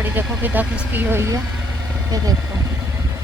ਪਹਾੜੀ ਦੇਖੋ ਕਿੱਦਾਂ ਖਿਸਕੀ ਹੋਈ ਆ। ਇਹ ਦੇਖੋ।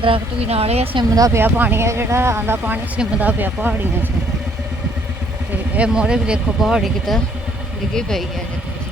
ਦਰਖਤ ਵੀ ਨਾਲੇ ਆ ਸਿਮਦਾ ਪਿਆ ਪਾਣੀ ਆ ਜਿਹੜਾ ਆਂਦਾ ਪਾਣੀ ਸਿਮਦਾ ਪਿਆ ਪਹਾੜੀਆਂ 'ਚ ਤੇ ਇਹ ਮੋਰੇ ਵੀ ਦੇਖੋ ਪਹਾੜੀ ਕਿੱਦਾਂ ਡਿੱਗੀ ਪਈ ਹੈ ਦੇਖੋ ਜੀ।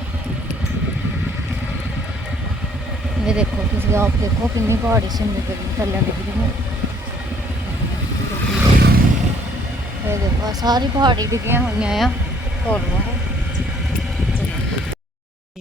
ਇਹ ਦੇਖੋ ਤੁਸੀਂ ਆਪ ਦੇਖੋ ਕਿੰਨੀ ਪਹਾੜੀ ਸਿਮਦੀ ਪਈ ਹੈ, ਥੱਲੇ ਡਿੱਗ ਰਹੀ ਹੈ ਇਹ ਦੇਖੋ ਆਹ ਸਾਰੀ ਪਹਾੜੀ ਡਿੱਗੀਆਂ ਹੋਈਆਂ ਆ ਹੋਰ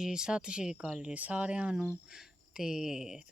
ਜੀ, ਸਤਿ ਸ਼੍ਰੀ ਅਕਾਲ ਜੀ ਸਾਰਿਆਂ ਨੂੰ ਤੇ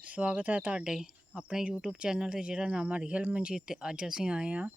ਸਵਾਗਤ ਹੈ ਤੁਹਾਡੇ ਆਪਣੇ YouTube ਚੈਨਲ ਤੇ ਜਿਹੜਾ ਨਾਮ ਆ, ਰੀਅਲ ਮਨਜੀਤ ਤੇ ਅੱਜ ਅਸੀਂ ਆਏ ਆ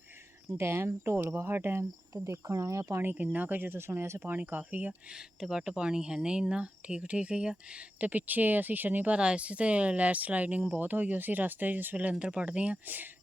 ਡੈਮ, ਢੋਲਵਾਹਾ ਡੈਮ ਤੇ ਦੇਖਣ ਆਏ ਆ ਪਾਣੀ ਕਿੰਨਾ ਕੁ, ਜਦੋਂ ਸੁਣਿਆ ਸੀ ਪਾਣੀ ਕਾਫੀ ਆ ਤੇ ਬਟ ਪਾਣੀ ਹੈ ਨਹੀਂ ਇੰਨਾ, ਠੀਕ ਠੀਕ ਹੀ ਆ। ਤੇ ਪਿੱਛੇ ਅਸੀਂ ਸ਼ਨੀਵਾਰ ਆਏ ਸੀ ਤੇ ਲੈਂਡ ਸਲਾਈਡਿੰਗ ਬਹੁਤ ਹੋਈ ਹੋਈ ਸੀ ਰਸਤੇ ਜਿਸ ਵੇਲੇ ਅੰਦਰ ਪੜਦੇ ਆ।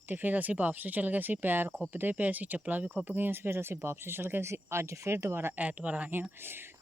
ਤੇ ਫਿਰ ਅਸੀਂ ਵਾਪਸ ਚਲ ਗਏ ਸੀ, ਪੈਰ ਖੁੱਪਦੇ ਪਏ ਸੀ, ਚੱਪਲਾਂ ਵੀ ਖੁੱਪ ਗਈਆਂ ਸੀ, ਫਿਰ ਅਸੀਂ ਵਾਪਸ ਚਲ ਗਏ ਸੀ, ਅੱਜ ਫਿਰ ਦੁਬਾਰਾ ਐਤਵਾਰ ਆਏ ਆ।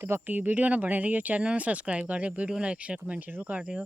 ਤੇ ਬਾਕੀ ਵੀਡੀਓ ਨਾਲ ਬਣੇ ਰਹੀਓ, ਚੈਨਲ ਨੂੰ ਸਬਸਕ੍ਰਾਈਬ ਕਰ ਦਿਓ, ਵੀਡੀਓ ਲਾਈਕ, ਸ਼ੇਅਰ, ਕਮੈਂਟ ਜ਼ਰੂਰ ਕਰ ਦਿਓ।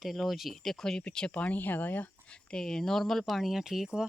ਤੇ ਲੋ ਜੀ, ਦੇਖੋ ਜੀ ਪਿੱਛੇ ਪਾਣੀ ਹੈਗਾ ਆ ਤੇ ਨਾਰਮਲ ਪਾਣੀ ਆ, ਠੀਕ ਵਾ।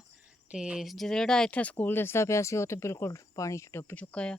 ਤੇ ਜਿਹੜਾ ਇੱਥੇ ਸਕੂਲ ਦਿਸਦਾ ਪਿਆ ਸੀ, ਉਹ ਤੇ ਬਿਲਕੁਲ ਪਾਣੀ 'ਚ ਡੁੱਬ ਚੁੱਕਾ ਆ।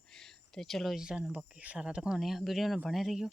ਤੇ ਚਲੋ ਜੀ, ਤੁਹਾਨੂੰ ਬਾਕੀ ਸਾਰਾ ਦਿਖਾਉਂਦੇ ਆ ਵੀਡੀਓ ਨਾਲ ਬਣੇ ਰਹੀਓ।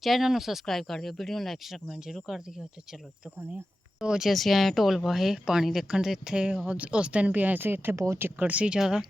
ਚੈਨਲ ਨੂੰ ਸਬਸਕ੍ਰਾਈਬ ਕਰ ਦਿਓ। ਵੀਡੀਓ ਨੂੰ ਲਾਈਕ ਸ਼ੇਅਰ ਕਮੈਂਟ ਜ਼ਰੂਰ ਕਰ ਦਿਓ। ਤੇ ਚਲੋ ਦਿਖਾਉਂਦੇ ਆ ਤੋ ਜੇ, ਅਸੀਂ ਆਏ ਢੋਲ ਵਾਹੇ ਪਾਣੀ ਦੇਖਣ ਦੇ ਇੱਥੇ। ਉਸ- ਦਿਨ ਵੀ ਆਏ ਸੀ। ਇੱਥੇ ਬਹੁਤ ਚਿੱਕੜ ਸੀ ਜ਼ਿਆਦਾ।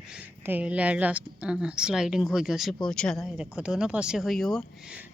ਤੇ ਲੈਡ ਸਲਾਈਡਿੰਗ ਹੋਈ ਹੋਈ ਸੀ ਬਹੁਤ ਜ਼ਿਆਦਾ। ਇਹ ਦੇਖੋ, ਦੋਨੋਂ ਪਾਸੇ ਹੋਈ ਹੋ ਆ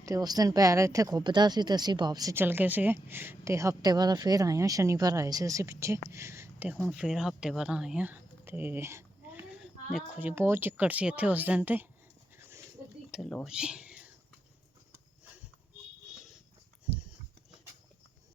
ਤੇ ਉਸ ਦਿਨ ਪੈਰ ਇੱਥੇ ਖੁੱਬਦਾ ਸੀ ਤੇ ਅਸੀਂ ਵਾਪਸ ਚਲ ਗਏ ਸੀਗੇ। ਤੇ ਹਫ਼ਤੇ ਬਾਅਦ ਫੇਰ ਆਏ ਆ ਸ਼ਨੀਵਾਰ ਆਏ ਸੀ ਅਸੀਂ ਪਿੱਛੇ। ਤੇ ਹੁਣ ਫੇਰ ਹਫ਼ਤੇ ਬਾਅਦ ਆਏ ਆ ਤੇ ਦੇਖੋ ਜੀ, ਬਹੁਤ ਚਿੱਕੜ ਸੀ ਇੱਥੇ ਉਸ ਦਿਨ ਤੇ। ਤੇ ਲੋ ਜੀ।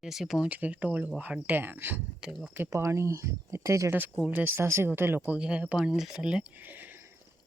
ਅਸੀਂ ਪਹੁੰਚ ਗਏ ਢੋਲਵਾਹ ਡੈਮ ਤੇ ਬਾਕੀ ਪਾਣੀ, ਇੱਥੇ ਜਿਹੜਾ ਸਕੂਲ ਦਿਸਦਾ ਸੀ ਉਹ ਤੇ ਲੁਕ ਗਿਆ ਹੈ ਪਾਣੀ ਦੇ ਥੱਲੇ।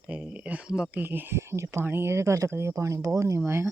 ਤੇ ਬਾਕੀ ਜੇ ਪਾਣੀ, ਇਹ ਗੱਲ ਕਰੀਏ ਪਾਣੀ ਬਹੁਤ ਨੀਵਾਂ ਆ।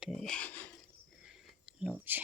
ਤੇ ਲੋ ਜੀ।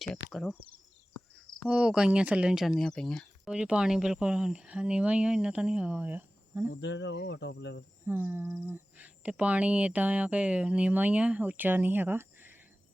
ਚੈੱਕ ਕਰੋ। ਉਹ ਗਾਈਆਂ ਥੱਲੇ ਨੂੰ ਜਾਂਦੀਆਂ ਪਈਆਂ। ਉਹ ਜੀ ਪਾਣੀ ਬਿਲਕੁਲ ਨੀਵਾਂ ਹੀ ਆ ਇੰਨਾ ਤਾਂ ਨਹੀਂ ਹੋਇਆ ਹਨਾ? ਉਧਰ ਦਾ ਉਹ ਟੌਪ ਲੈਵਲ ਹਾਂ ਤੇ ਪਾਣੀ ਇਦਾਂ ਆ ਕਿ ਨੀਵਾਂ ਹੀ ਆ ਉੱਚਾ ਨਹੀਂ ਹੈਗਾ।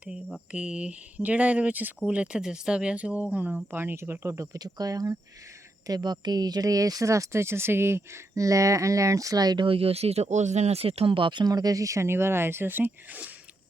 ਤੇ ਬਾਕੀ ਜਿਹੜਾ ਇਹਦੇ ਵਿੱਚ ਸਕੂਲ ਇੱਥੇ ਦਿਸਦਾ ਪਿਆ ਸੀ ਉਹ ਹੁਣ ਪਾਣੀ 'ਚ ਬਿਲਕੁਲ ਡੁੱਬ ਚੁੱਕਾ ਆ ਹੁਣ। ਤੇ ਬਾਕੀ ਜਿਹੜੇ ਇਸ ਰਸਤੇ 'ਚ ਸੀ ਲੈ ਲੈਂਡ ਸਲਾਈਡ ਹੋਈ ਹੋਈ ਸੀ ਤੇ ਉਸ ਦਿਨ ਅਸੀਂ ਇੱਥੋਂ ਵਾਪਸ ਮੁੜ ਗਏ ਸੀ ਸ਼ਨੀਵਾਰ ਆਏ ਸੀ ਅਸੀਂ।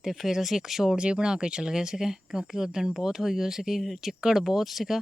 ਤੇ ਫਿਰ ਅਸੀਂ ਇੱਕ ਸ਼ੋਰਟ ਜਿਹੀ ਬਣਾ ਕੇ ਚਲੇ ਗਏ ਸੀਗੇ ਕਿਉਂਕਿ ਉਸ ਦਿਨ ਬਹੁਤ ਹੋਈ ਹੋਈ ਸੀਗੀ ਚਿੱਕੜ ਬਹੁਤ ਸੀਗਾ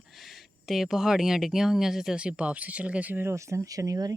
ਤੇ ਪਹਾੜੀਆਂ ਡਿੱਗੀਆਂ ਹੋਈਆਂ ਸੀ ਤੇ ਅਸੀਂ ਵਾਪਸ ਚਲੇ ਗਏ ਸੀ ਫਿਰ ਉਸ ਦਿਨ ਸ਼ਨੀਵਾਰੀ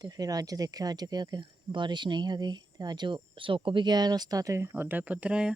ਤੇ ਫਿਰ ਅੱਜ ਦੇਖਿਆ ਅੱਜ ਕਿਹਾ ਕਿ ਬਾਰਿਸ਼ ਨਹੀਂ ਹੈਗੀ ਤੇ ਅੱਜ ਉਹ ਸੁੱਕ ਵੀ ਗਿਆ ਰਸਤਾ ਤੇ ਉੱਦਾਂ ਹੀ ਪੱਧਰਾ ਆ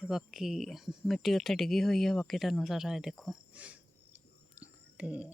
ਤੇ ਬਾਕੀ ਮਿੱਟੀ ਉੱਥੇ ਡਿੱਗੀ ਹੋਈ ਆ ਬਾਕੀ ਤੁਹਾਨੂੰ ਸਾਰਾ ਇਹ ਦੇਖੋ। ਤੇ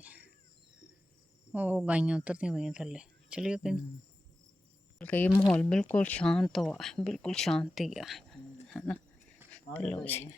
ਉਹ ਗਾਈਆਂ ਉਤਰਦੀਆਂ ਪਈਆਂ ਥੱਲੇ ਚਲਿਓ ਕਿ ਕਿ ਇਹ ਮਾਹੌਲ ਬਿਲਕੁਲ ਸ਼ਾਂਤ ਵਾ ਬਿਲਕੁਲ ਸ਼ਾਂਤੀ ਆ। ਹਨਾ ਤੇ ਲਓ ਜੀ।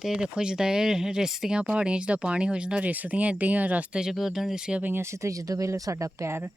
ਤੇ ਦੇਖੋ ਜਿੱਦਾਂ ਇਹ ਰਿਸਦੀਆਂ ਪਹਾੜੀਆਂ ਜਿੱਦਾਂ ਪਾਣੀ ਹੋ ਜਾਂਦਾ ਰਿਸਦੀਆਂ ਇਦਾਂ ਹੀ ਰਸਤੇ 'ਚ ਵੀ ਉਦੋਂ ਰਿਸੀਆਂ ਪਈਆਂ ਸੀ ਤੇ ਜਦੋਂ ਵੇਲੇ ਸਾਡਾ ਪੈਰ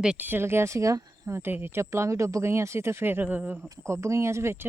ਵਿੱਚ ਚਲ ਗਿਆ ਸੀਗਾ ਤੇ ਚੱਪਲਾਂ ਵੀ ਡੁੱਬ ਗਈਆਂ ਸੀ ਤੇ ਫਿਰ ਖੁੱਬ ਗਈਆਂ ਸੀ ਵਿੱਚ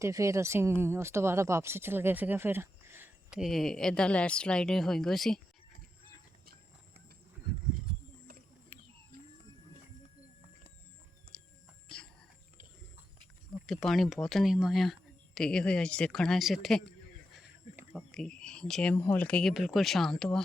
ਤੇ ਫਿਰ ਅਸੀਂ ਉਸ ਤੋਂ ਬਾਅਦ ਵਾਪਸ ਚਲ ਗਏ ਸੀਗੇ ਫਿਰ ਤੇ ਇਦਾਂ ਲੈਂਡ ਸਲਾਈਡ ਹੋਈ ਗਈ ਸੀ। ਬਾਕੀ ਪਾਣੀ ਬਹੁਤ ਨੀਵਾਂ ਆ। ਤੇ ਇਹ ਹੋਇਆ ਅੱਜ ਦੇਖਣਾ ਇਸ ਇੱਥੇ। ਬਾਕੀ ਜੇ ਮਾਹੌਲ ਕਹੀਏ ਬਿਲਕੁਲ ਸ਼ਾਂਤ ਵਾ।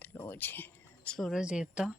ਤੇ ਲੋ ਜੀ, ਸੂਰਜ ਦੇਵਤਾ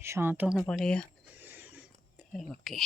ਸ਼ਾਂਤ ਹੋਣ ਵਾਲੇ ਆ। ਤੇ ਬਾਕੀ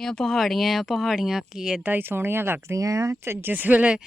ਇਹ ਪਹਾੜੀਆਂ ਆ, ਪਹਾੜੀਆਂ ਕੀ ਇਦਾਂ ਹੀ ਸੋਹਣੀਆਂ ਲੱਗਦੀਆਂ ਆ। ਤੇ ਜਿਸ ਵੇਲੇ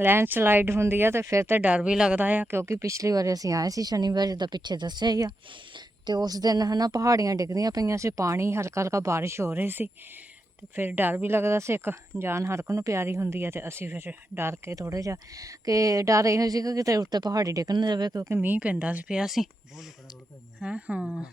ਲੈਂਡ ਸਲਾਈਡ ਹੁੰਦੀ ਆ, ਤੇ ਫਿਰ ਤਾਂ ਡਰ ਵੀ ਲੱਗਦਾ ਆ, ਕਿਉਂਕਿ ਪਿਛਲੀ ਵਾਰ ਅਸੀਂ ਆਏ ਸੀ ਸ਼ਨੀਵਾਰ, ਜਿੱਦਾਂ ਪਿੱਛੇ ਦੱਸਿਆ ਹੀ ਆ। ਤੇ ਉਸ ਦਿਨ ਹਨਾ ਪਹਾੜੀਆਂ ਡਿੱਗਦੀਆਂ ਪਈਆਂ ਸੀ, ਪਾਣੀ ਹਲਕਾ ਹਲਕਾ ਬਾਰਿਸ਼ ਹੋ ਰਹੀ ਸੀ। ਤੇ ਫਿਰ ਡਰ ਵੀ ਲੱਗਦਾ ਸੀ ਇੱਕ ਜਾਨ ਹਰ ਇੱਕ ਨੂੰ ਪਿਆਰੀ ਹੁੰਦੀ ਆ ਤੇ ਅਸੀਂ ਫਿਰ ਡਰ ਕੇ ਥੋੜਾ ਜਿਹਾ ਕਿ ਡਰ ਇਹੋ ਸੀ ਕਿ ਕਿਤੇ ਉੱਤੇ ਪਹਾੜੀ ਡਿੱਗ ਨਾ ਜਾਵੇ ਕਿਉਂਕਿ ਮੀਂਹ ਪੈਂਦਾ ਸੀ ਪਿਆ ਸੀ। ਹਾਂ ਹਾਂ।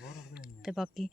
ਤੇ ਬਾਕੀ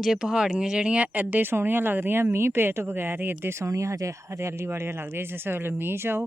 ਜੇ ਪਹਾੜੀਆਂ ਜਿਹੜੀਆਂ ਹੀ ਸੋਹਣੀਆਂ ਲੱਗਦੀਆਂ ਮੀਂਹ ਪਏ ਤੋਂ ਬਗੈਰ ਹੀ ਹੀ ਸੋਹਣੀਆਂ ਹਰੇ ਹਰਿਆਲੀ ਵਾਲੀਆਂ ਲੱਗਦੀਆਂ ਜਿਸ ਵੇਲੇ ਮੀਂਹ ਜਾਓ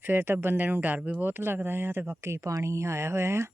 ਫਿਰ ਤਾਂ ਬੰਦੇ ਨੂੰ ਡਰ ਵੀ ਬਹੁਤ ਲੱਗਦਾ ਆ ਤੇ ਬਾਕੀ ਪਾਣੀ ਆਇਆ ਹੋਇਆ ਆ।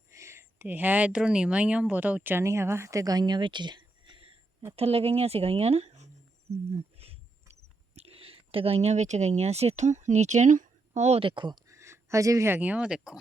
ਤੇ ਹੈ ਇਧਰੋਂ ਨੀਵਾਂ ਹੀ ਆ ਬਹੁਤਾ ਉੱਚਾ ਨਹੀਂ ਹੈਗਾ ਤੇ ਗਾਈਆਂ ਵਿੱਚ ਥੱਲੇ ਗਈਆਂ ਸੀ ਗਾਈਆਂ ਨਾ। ਤੇ ਗਾਈਆਂ ਵਿੱਚ ਗਈਆਂ ਸੀ ਇੱਥੋਂ, ਨੀਚੇ ਨੂੰ। ਉਹ ਦੇਖੋ, ਹਜੇ ਵੀ ਹੈਗੀਆਂ, ਉਹ ਦੇਖੋ।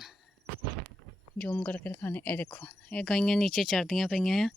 ਜ਼ੂਮ ਕਰਕੇ ਦਿਖਾਣੇ ਇਹ ਦੇਖੋ, ਇਹ ਗਾਈਆਂ ਨੀਚੇ ਚਰਦੀਆਂ ਪਈਆਂ ਆ।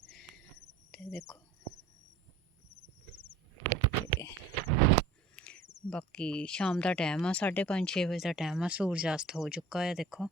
ਤੇ ਦੇਖੋ। ਬਾਕੀ ਸ਼ਾਮ ਦਾ ਟਾਈਮ ਆ 5:30 6 ਵਜੇ ਦਾ ਟਾਈਮ ਆ। ਸੂਰਜ ਅਸਤ ਹੋ ਚੁੱਕਾ ਹੈ ਦੇਖੋ।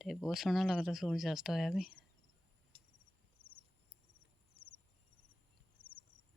ਤੇ ਬਹੁਤ ਸੋਹਣਾ ਲੱਗਦਾ ਸੂਰਜ ਅਸਤ ਹੋਇਆ ਵੀ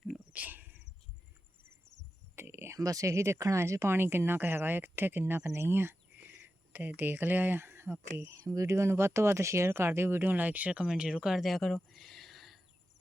ਲਓ ਜੀ ਤੇ ਬਸ ਇਹੀ ਦੇਖਣ ਆਏ ਸੀ ਪਾਣੀ ਕਿੰਨਾ ਕੁ ਹੈਗਾ ਹੈ, ਕਿੱਥੇ ਕਿੰਨਾ ਕੁ ਨਹੀਂ ਆ ਤੇ ਦੇਖ ਲਿਆ ਆ, ਬਾਕੀ ਵੀਡੀਓ ਨੂੰ ਵੱਧ ਤੋਂ ਵੱਧ ਸ਼ੇਅਰ ਕਰ ਦਿਓ, ਵੀਡੀਓ ਨੂੰ ਲਾਈਕ ਸ਼ੇਅਰ ਕਮੈਂਟ ਜ਼ਰੂਰ ਕਰ ਦਿਆ ਕਰੋ।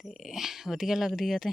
ਤੇ ਵਧੀਆ ਲੱਗਦੀ ਆ ਤੇ।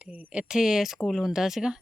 ਤੇ ਇੱਥੇ ਸਕੂਲ ਹੁੰਦਾ ਸੀਗਾ।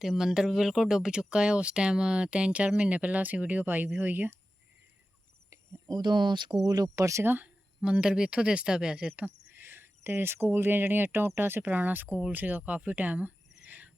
ਤੇ ਮੰਦਰ ਵੀ ਬਿਲਕੁਲ ਡੁੱਬ ਚੁੱਕਾ ਹੈ ਉਸ ਟਾਈਮ 3-4 ਮਹੀਨੇ ਪਹਿਲਾਂ ਅਸੀਂ ਵੀਡੀਓ ਪਾਈ ਵੀ ਹੋਈ ਆ। ਉਦੋਂ ਸਕੂਲ ਉੱਪਰ ਸੀਗਾ, ਮੰਦਰ ਵੀ ਇੱਥੋਂ ਦਿਸਦਾ ਪਿਆ ਸੀ ਇੱਥੋਂ। ਤੇ ਸਕੂਲ ਦੀਆਂ ਜਿਹੜੀਆਂ ਇੱਟਾਂ ਉੱਟਾਂ ਸੀ ਪੁਰਾਣਾ ਸਕੂਲ ਸੀਗਾ ਕਾਫੀ ਟਾਈਮ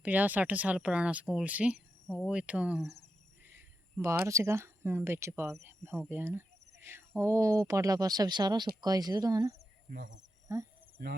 50-60 ਸਾਲ ਪੁਰਾਣਾ ਸਕੂਲ ਸੀ। ਉਹ ਇੱਥੋਂ ਬਾਹਰ ਸੀਗਾ ਹੁਣ ਵਿੱਚ ਪਾ ਗਿਆ ਹੋ ਗਿਆ ਨਾ। ਉਹ ਪਰਲਾ ਪਾਸਾ ਵੀ ਸਾਰਾ ਸੁੱਕਾ ਹੀ ਸੀ ਉਦੋਂ ਹਨਾ? ਨਾ ਹੈਂ?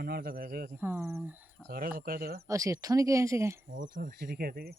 ਨਾਲ ਤਾਂ ਗਏ ਸੀ ਅਸੀਂ। ਹਾਂ। ਸਾਰੇ ਸੁੱਕਾ ਤੇ ਅਸੀਂ ਇੱਥੋਂ ਨਹੀਂ ਗਏ ਸੀਗੇ। ਉਹ ਤੋਂ ਵਿੱਚ ਗਏ ਸੀਗੇ।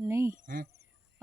ਨਹੀਂ। ਹੈਂ?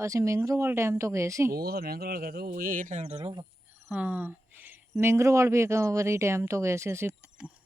ਅਸੀਂ ਮਿੰਗਰੋਵਾਲ ਡੈਮ ਤੋਂ ਗਏ ਸੀ। ਉਹ ਤਾਂ ਮਹਿੰਗਾ ਵਾਲ ਗਏ ਤੇ ਉਹ ਇਹ ਟਾਈਮ ਦਾ ਰਹੂਗਾ। ਹਾਂ। ਮਿੰਗਰੋਵਾਲ ਵੀ ਇੱਕ ਵਾਰੀ ਡੈਮ ਤੋਂ ਗਏ ਸੀ ਅਸੀਂ,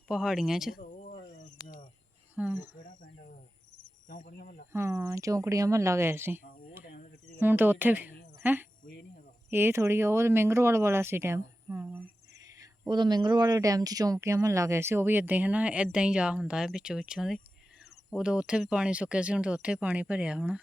ਪਹਾੜੀਆਂ 'ਚ। ਉਹ ਹਾਂ। ਹਾਂ, ਚੌਂਕੜੀਆਂ ਮਹੱਲਾ ਗਏ ਸੀ। ਹੁਣ ਤਾਂ ਉੱਥੇ ਵੀ, ਹੈ? ਇਹ ਨਹੀਂ ਥੋੜੀ ਉਹ ਤਾਂ ਮਿੰਗਰੋਵਾਲ ਵਾਲਾ ਸੀ ਡੈਮ। ਹਾਂ। ਉਦੋਂ ਮੈਂਗਰੋਵਾਲ ਡੈਮ 'ਚ ਚੌਂਕੜੀਆਂ ਮਹੱਲਾ ਗਏ ਸੀ, ਉਹ ਵੀ ਇਦਾਂ ਹੀ ਹੈ ਨਾ ਇਦਾਂ ਹੀ ਜਾ ਹੁੰਦਾ ਹੈ ਵਿੱਚੋਂ ਵਿੱਚੋਂ ਦੀ। ਉਦੋਂ ਉੱਥੇ ਵੀ ਪਾਣੀ ਸੁੱਕਿਆ ਸੀ, ਹੁਣ ਤਾਂ ਉੱਥੇ ਪਾਣੀ ਭਰਿਆ ਹੋਣਾ।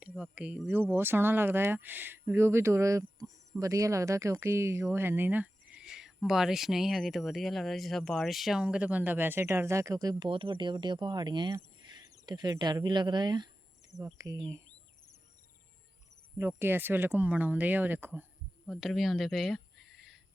ਤੇ ਬਾਕੀ ਵਿਊ ਬਹੁਤ ਸੋਹਣਾ ਲੱਗਦਾ ਆ। ਵਿਊ ਵੀ ਦੂਰੋਂ ਵਧੀਆ ਲੱਗਦਾ ਕਿਉਂਕਿ ਉਹ ਹੈ ਨਹੀਂ ਨਾ। ਬਾਰਿਸ਼ ਨਹੀਂ ਹੈਗੀ ਤਾਂ ਵਧੀਆ ਲੱਗਦਾ ਜਿਵੇਂ ਬਾਰਿਸ਼ ਆਉਂਗੇ ਤਾਂ ਬੰਦਾ ਵੈਸੇ ਡਰਦਾ ਕਿਉਂਕਿ ਬਹੁਤ ਵੱਡੀਆਂ ਵੱਡੀਆਂ ਪਹਾੜੀਆਂ ਆ ਤੇ ਫਿਰ ਡਰ ਵੀ ਲੱਗਦਾ ਆ ਤੇ ਬਾਕੀ ਲੋਕੀ ਇਸ ਵੇਲੇ ਘੁੰਮਣ ਆਉਂਦੇ ਆ, ਉਹ ਦੇਖੋ, ਉਧਰ ਵੀ ਆਉਂਦੇ ਪਏ ਆ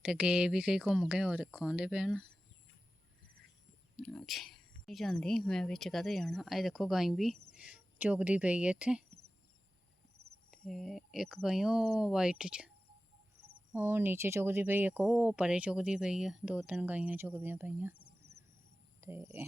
ਤੇ ਗਏ ਵੀ ਕਈ ਘੁੰਮ ਗਏ ਉਹ ਦੇਖੋ ਆਉਂਦੇ ਪਏ ਹਨ। ਨਹੀਂ ਜਾਂਦੀ, ਮੈਂ ਵਿੱਚ ਕਦੇ ਜਾਣਾ? ਇਹ ਦੇਖੋ ਗਾਈ ਵੀ ਚੁਗਦੀ ਪਈ ਹੈ ਇੱਥੇ ਤੇ ਇੱਕ ਗਾਈ ਉਹ ਵਾਈਟ ਚ। ਉਹ ਨੀਚੇ ਚੁਗਦੀ ਪਈ ਇੱਕ ਉਹ ਪਰੇ ਚੁਗਦੀ ਪਈ ਆ, ਦੋ ਤਿੰਨ ਗਾਈਆਂ ਚੁਗਦੀਆਂ ਪਈਆਂ। ਤੇ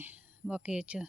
ਬਾਕੀ ਇਹ ਚ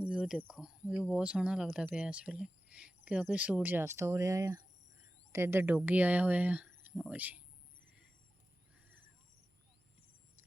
ਵਿਊ ਦੇਖੋ ਵਿਊ ਬਹੁਤ ਸੋਹਣਾ ਲੱਗਦਾ ਪਿਆ ਇਸ ਵੇਲੇ, ਕਿਉਂਕਿ ਸੂਰਜ ਅਸਤ ਹੋ ਰਿਹਾ ਆ ਤੇ ਇੱਧਰ ਡੋਗੀ ਆਇਆ ਹੋਇਆ ਆ। ਲਓ ਜੀ।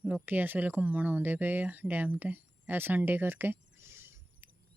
ਲੋਕੀ ਇਸ ਵੇਲੇ ਘੁੰਮਣ ਆਉਂਦੇ ਪਏ ਆ ਡੈਮ ਤੇ, ਇਹ ਸੰਡੇ ਕਰਕੇ।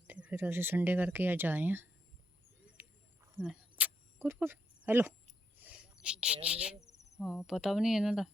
ਤੇ ਫਿਰ ਅਸੀਂ ਸੰਡੇ ਕਰਕੇ ਅੱਜ ਆਏ ਆ। ਕੁਰ ਕੁਰ ਹੈਲੋ। ਹਾਂ ਪਤਾ ਵੀ ਨਹੀਂ ਇਹਨਾਂ ਦਾ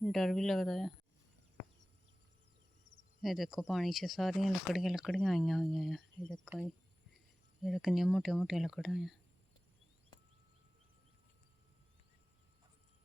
ਡਰ ਵੀ ਲੱਗਦਾ ਆ ਇਹ ਦੇਖੋ ਪਾਣੀ 'ਚ ਸਾਰੀਆਂ ਲੱਕੜੀਆਂ ਲੱਕੜੀਆਂ ਆਈਆਂ ਹੋਈਆਂ ਆ ਇਹ ਦੇਖੋ ਜੀ ਇਹ ਤਾਂ ਕਿੰਨੀਆਂ ਮੋਟੀਆਂ ਮੋਟੀਆਂ ਲੱਕੜਾਂ ਆ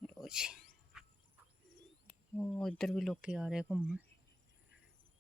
ਲਓ ਜੀ ਉਹ ਇੱਧਰ ਵੀ ਲੋਕੀ ਆ ਰਹੇ ਘੁੰਮਣ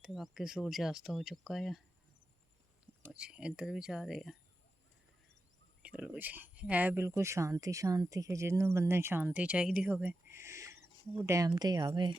ਤੇ ਬਾਕੀ ਸੂਰਜ ਅਸਤ ਹੋ ਚੁੱਕਾ ਆ ਲਓ ਜੀ ਇੱਧਰ ਵੀ ਜਾ ਰਹੇ ਆ ਚਲੋ ਜੀ। ਇਹ ਬਿਲਕੁਲ ਸ਼ਾਂਤੀ ਸ਼ਾਂਤੀ ਹੈ, ਜਿਹਨੂੰ ਬੰਦੇ ਸ਼ਾਂਤੀ ਚਾਹੀਦੀ ਹੋਵੇ, ਉਹ ਡੈਮ ਤੇ ਆਵੇ,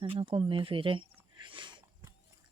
ਹਨਾ, ਘੁੰਮੇ ਫਿਰੇ।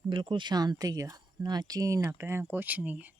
ਬਿਲਕੁਲ ਸ਼ਾਂਤੀ ਆ, ਨਾ ਚੀ, ਨਾ ਪੈ, ਕੁਛ ਨਹੀਂ ਹੈ,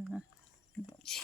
ਹਨਾ। ਜੀ।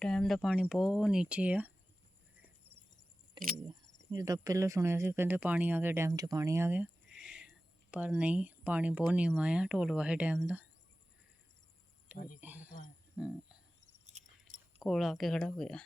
ਡੈਮ ਦਾ ਪਾਣੀ ਬਹੁਤ ਨੀਚੇ ਆ। ਤੇ ਜਿੱਦਾਂ ਪਹਿਲਾਂ ਸੁਣਿਆ ਸੀ, ਕਹਿੰਦੇ ਪਾਣੀ ਆ ਗਿਆ, ਡੈਮ 'ਚ ਪਾਣੀ ਆ ਗਿਆ। ਪਰ ਨਹੀਂ ਪਾਣੀ ਬਹੁਤ ਨੀਵਾਂ ਆ ਢੋਲਵਾਹੇ ਡੈਮ ਦਾ। ਕੋਲ ਆ ਕੇ ਖੜਾ ਹੋ ਗਿਆ।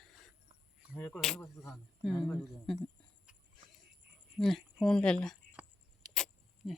ਲੈ ਫੋਨ ਲੈ ਲੈ। ਲੈ,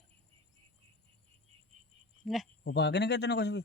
ਲੈ। ਉਹ ਪਾ ਕੇ ਨਹੀਂ ਗਏ ਤੈਨੂੰ ਕੁਝ ਵੀ।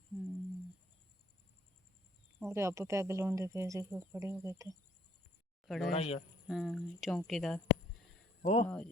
ਉਹ ਤੇ ਆਪ ਪੈਗ ਲਾਉਂਦੇ ਪਏ ਸੀ ਖੜੇ ਹੋ ਗਏ ਤੇ। ਖੜਾ ਹੈ। ਚੌਂਕੀਦਾਰ। ਉਹ।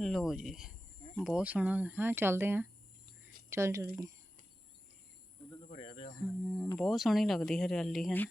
ਲਓ ਜੀ। ਬਹੁਤ ਸੋਹਣਾ ਹਾਂ ਚੱਲਦੇ ਆ ਚੱਲ ਚੱਲ ਜੀ। ਉਦੋਂ ਤਾਂ ਭਰਿਆ ਪਿਆ ਹਮ, ਬਹੁਤ ਸੋਹਣੀ ਲੱਗਦੀ ਹਰਿਆਲੀ ਹੈ ਨਾ?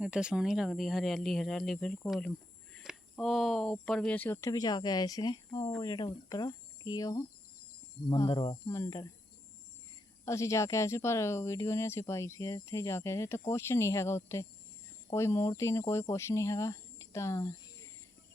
ਇਹ ਤਾਂ ਸੋਹਣੀ ਲੱਗਦੀ ਹਰਿਆਲੀ ਹਰਿਆਲੀ ਬਿਲਕੁਲ। ਉਹ ਉੱਪਰ ਵੀ ਅਸੀਂ ਉੱਥੇ ਵੀ ਜਾ ਕੇ ਆਏ ਸੀਗੇ। ਉਹ ਜਿਹੜਾ ਉੱਪਰ ਕੀ ਉਹ? ਮੰਦਰ ਵਾ। ਮੰਦਰ। ਅਸੀਂ ਜਾ ਕੇ ਆਏ ਸੀ ਪਰ ਵੀਡੀਓ ਨਹੀਂ ਅਸੀਂ ਪਾਈ ਸੀ। ਇੱਥੇ ਜਾ ਕੇ ਆਏ ਤੇ ਕੁਛ ਨਹੀਂ ਹੈਗਾ ਉੱਤੇ ਕੋਈ ਮੂਰਤੀ ਨਹੀਂ ਕੋਈ ਕੁਛ ਨਹੀਂ ਹੈਗਾ। ਤਾਂ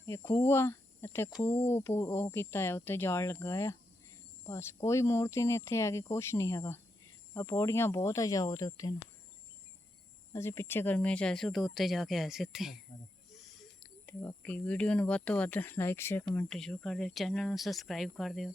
ਇਹ ਖੂਹ ਆ। ਇੱਥੇ ਖੂਬ ਉਹ ਕੀਤਾ ਆ, ਉੱਤੇ ਜਾਲ ਲੱਗਾ ਆ। ਬਸ ਕੋਈ ਮੂਰਤੀ ਨਹੀਂ ਇੱਥੇ ਹੈਗੀ, ਕੁਛ ਨਹੀਂ ਹੈਗਾ। ਆ ਪੌੜੀਆਂ ਬਹੁਤ ਆ ਜਾਓ ਤੇ ਉੱਤੇ ਨੂੰ। ਅਸੀਂ ਪਿੱਛੇ ਗਰਮੀਆਂ ਚ ਆਏ ਸੀ, ਉਦੋਂ ਉੱਤੇ ਜਾ ਕੇ ਆਏ ਸੀ ਇੱਥੇ। ਤੇ ਬਾਕੀ ਵੀਡੀਓ ਨੂੰ ਵੱਧ ਤੋਂ ਵੱਧ ਲਾਈਕ ਸ਼ੇਅਰ ਕਮੈਂਟ ਜ਼ਰੂਰ ਕਰ ਦਿਓ। ਚੈਨਲ ਨੂੰ ਸਬਸਕ੍ਰਾਈਬ ਕਰ ਦਿਓ।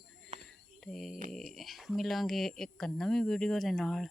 ਤੇ ਮਿਲਾਂਗੇ ਇੱਕ ਨਵੀਂ ਵੀਡੀਓ ਦੇ ਨਾਲ।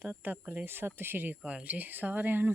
ਤਦ ਤੱਕ ਲਈ ਸਤਿ ਸ਼੍ਰੀ ਅਕਾਲ ਜੀ ਸਾਰਿਆਂ ਨੂੰ।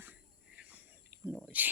ਲੋ ਜੀ।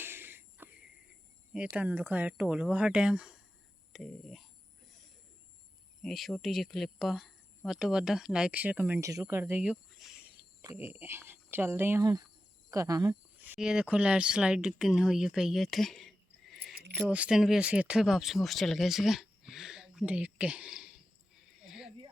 ਇਹ ਤੁਹਾਨੂੰ ਦਿਖਾਇਆ ਢੋਲਵਾਹਾ ਡੈਮ ਤੇ ਇਹ ਛੋਟੀ ਜਿਹੀ ਕਲਿੱਪ ਆ। ਵੱਧ ਤੋਂ ਵੱਧ ਲਾਈਕ ਸ਼ੇਅਰ ਕਮੈਂਟ ਜ਼ਰੂਰ ਕਰ ਦਿਓ। ਤੇ ਚੱਲਦੇ ਹਾਂ ਹੁਣ ਘਰਾਂ ਨੂੰ। ਇਹ ਦੇਖੋ ਲੈਂਡ ਸਲਾਈਡ ਕਿੰਨੀ ਹੋਈ ਹੈ, ਪਈ ਹੈ ਇੱਥੇ। ਤੇ ਉਸ ਦਿਨ ਵੀ ਅਸੀਂ ਇੱਥੇ ਵਾਪਸ ਮੁੜ ਚਲੇ ਗਏ ਸੀਗੇ, ਦੇਖ ਕੇ।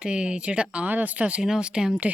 ਤੇ ਜਿਹੜਾ ਆਹ ਰਸਤਾ ਸੀ ਨਾ ਉਸ ਟਾਈਮ ਤੇ,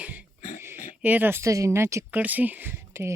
ਇਹ ਰਸਤੇ 'ਚ ਇੰਨਾ ਚਿੱਕੜ ਸੀ ਤੇ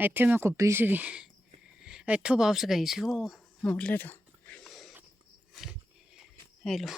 ਇੱਥੇ ਮੈਂ ਕੁੱਬੀ ਸੀਗੀ। ਇੱਥੋਂ ਵਾਪਸ ਗਈ ਸੀ ਉਹ ਮੋਰਲੇ ਤੋਂ ਇਹ ਲੋ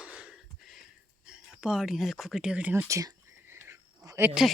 ਪਹਾੜੀਆਂ ਦੇਖੋ ਕਿੱਡੀਆਂ ਕਿੱਡੀਆਂ ਉੱਚੀਆਂ ਇੱਥੇ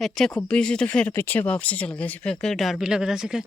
ਇੱਥੇ ਖੁੱਬੀ ਸੀ ਤੇ ਫਿਰ ਪਿੱਛੇ ਵਾਪਸ ਚਲ ਗਏ ਸੀ ਫਿਰ ਕਿ ਡਰ ਵੀ ਲੱਗਦਾ ਸੀ ਕਿ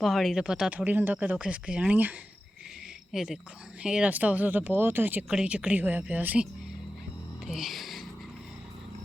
ਪਹਾੜੀ ਦਾ ਪਤਾ ਥੋੜੀ ਹੁੰਦਾ ਕਦੋਂ ਖਿਸਕ ਜਾਣੀ ਆ ਇਹ ਦੇਖੋ ਇਹ ਰਸਤਾ ਉਦੋਂ ਤਾਂ ਬਹੁਤ ਚਿੱਕੜੀ ਚਿੱਕੜੀ ਹੋਇਆ ਪਿਆ ਸੀ ਤੇ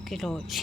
ਕਿਲੋ ਜੀ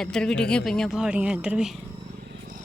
ਇੱਧਰ ਵੀ ਡਿੱਗੀਆਂ ਪਈਆਂ ਪਹਾੜੀਆਂ ਇੱਧਰ ਵੀ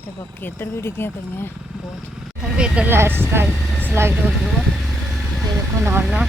ਤੇ ਬਾਕੀ ਇੱਧਰ ਵੀ ਡਿੱਗੀਆਂ ਪਈਆਂ ਬਹੁਤ। ਹੁਣ ਵੀ ਇੱਧਰ ਲੈ ਸਲਾਈਡ ਸਲਾਈਡ ਹੋ ਗਈ ਆ ਤੇ ਦੇਖੋ ਨਾਲ ਨਾਲ।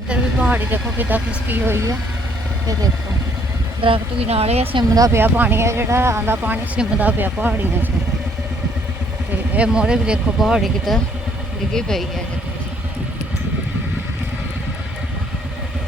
ਇੱਧਰ ਵੀ ਪਹਾੜੀ ਦੇਖੋ ਕਿੱਦਾਂ ਖਿਸਕੀ ਹੋਈ ਹੈ। ਤੇ ਦੇਖੋ। ਦਰਖਤ ਵੀ ਨਾਲੇ ਆ, ਸਿਮਦਾ ਪਿਆ ਪਾਣੀ ਹੈ ਜਿਹੜਾ ਆਂਦਾ ਪਾਣੀ ਸਿਮਦਾ ਪਿਆ ਪਹਾੜੀਆਂ 'ਚ ਤੇ ਇਹ ਮੋਰੇ ਵੀ ਦੇਖੋ ਪਹਾੜੀ ਕਿਤੇ ਡਿੱਗੀ ਪਈ ਹੈ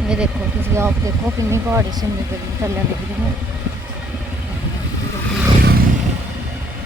ਇਹ ਦੇਖੋ ਤੁਸੀਂ ਆਪ ਦੇਖੋ ਕਿੰਨੀ ਪਹਾੜੀ ਸਿਮਦੀ ਪਈ ਥੱਲੇ ਡਿੱਗ ਰਹੀ ਹੈ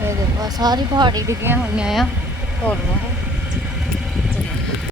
ਇਹ ਦੇਖੋ ਆਹ ਸਾਰੀ ਪਹਾੜੀ ਡਿੱਗੀਆਂ ਹੋਈਆਂ ਆ। ਢੋਲ ਵਾਹ